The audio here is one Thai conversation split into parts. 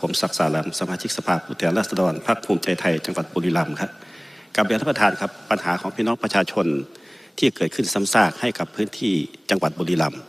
ผมศักดิ์สารังสมาชิกสภาผู้แทนราษฎรพรรคภูมิใจไทยจังหวัดบุรีรัมย์ครับกับเรียนท่านประธานครับปัญหาของพี่น้องประชาชนที่เกิดขึ้นซ้ำซากให้กับพื้นที่จังหวัดบุรีรัมย์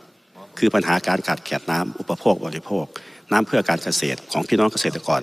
คือปัญหาการขาดแคลนน้ำอุปโภคบริโภค น้ำเพื่อการเกษตรของพี่น้องเกษตรกร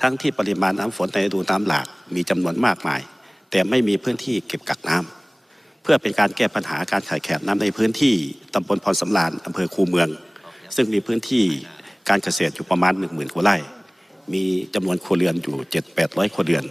ทั้งที่ปริมาณน้ำฝนในฤดูน้ำหลากมีจำนวนมากมาย แต่ไม่มีพื้นที่เก็บกักน้ำเพื่อเป็นการแก้ปัญหาการขาดแคลนน้ำในพื้นที่ตำบลพรสำราญอำเภอคูเมือง ซึ่งมีพื้นที่ การเกษตรอยู่ประมาณ 1 0,000กว่าไร่ มีจำนวนครัวเรือนอยู่ 7 800ครัวเรือน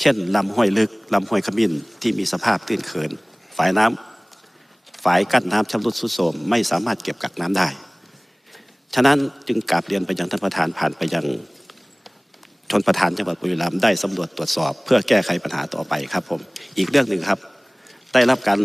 เช่นลำห้วยลึกลำห้วยขมิ้นที่มีสภาพตื้นเขิน ฝายน้ำฝายกั้นน้ำชำรุดทรุดโทรมไม่สามารถเก็บกักน้ำได้ ฉะนั้นจึงกราบเรียนไปยังท่านประธานผ่านไปยังชนประธานจังหวัดบุรีรัมย์ได้สำรวจตรวจสอบ เพื่อแก้ไขปัญหาต่อไปครับผม อีกเรื่องหนึ่งครับ ได้รับการ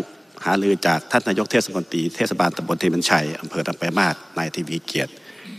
หารือจากท่านนายกเทศมนตรีเทศบาลตำบลเทมันชัยอำเภอลำไปางมาศนายทีวีเกียรติ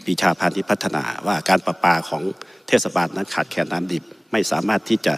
ปีชาพานิพัฒนาว่าการประปาของเทศบาลนั้นขาดแคลนน้ำดิบ ไม่สามารถที่จะ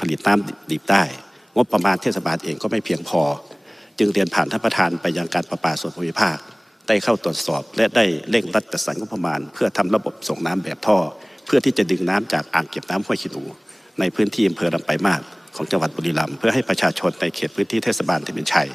ผลิตน้ำดิบได้ งบประมาณเทศบาลเองก็ไม่เพียงพอ จึงเรียนผ่านท่านประธานไปยังการประปาส่วนภูมิภาค ได้เข้าตรวจสอบและได้เร่งรัดจัดสรรงบประมาณ เพื่อทำระบบส่งน้ำแบบท่อ เพื่อที่จะดึงน้ำจากอ่างเก็บน้ำห้วยขีนูในพื้นที่อำเภอลำไปมาศของจังหวัดบุรีรัมย์เพื่อให้ประชาชนในเขตพื้นที่เทศบาลเทมินชัย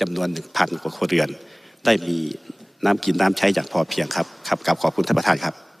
จำนวน 1,000 กว่าครัวเรือน ได้มี น้ำกินน้ำใช้อย่างพอเพียงครับครับกับขอบคุณท่านประธานครับ